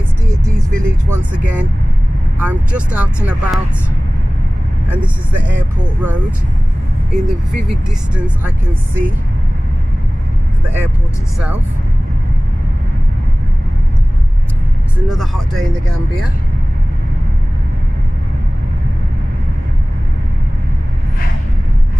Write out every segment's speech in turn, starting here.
it's Dee's Village once again. I'm just out and about and this is the airport road. In the vivid distance I can see the airport itself. It's another hot day in the Gambia.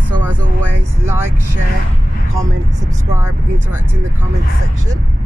So as always, like, share, comment, subscribe, interact in the comment section.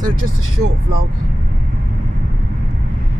So just a short vlog.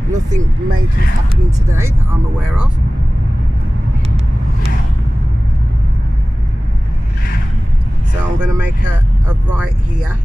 Nothing major happening today that I'm aware of. So I'm going to make a, a right here.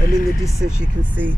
And in the distance you can see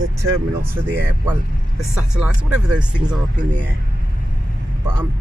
the terminals for the air, well the satellites, whatever those things are up in the air. But I'm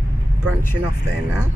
branching off there now.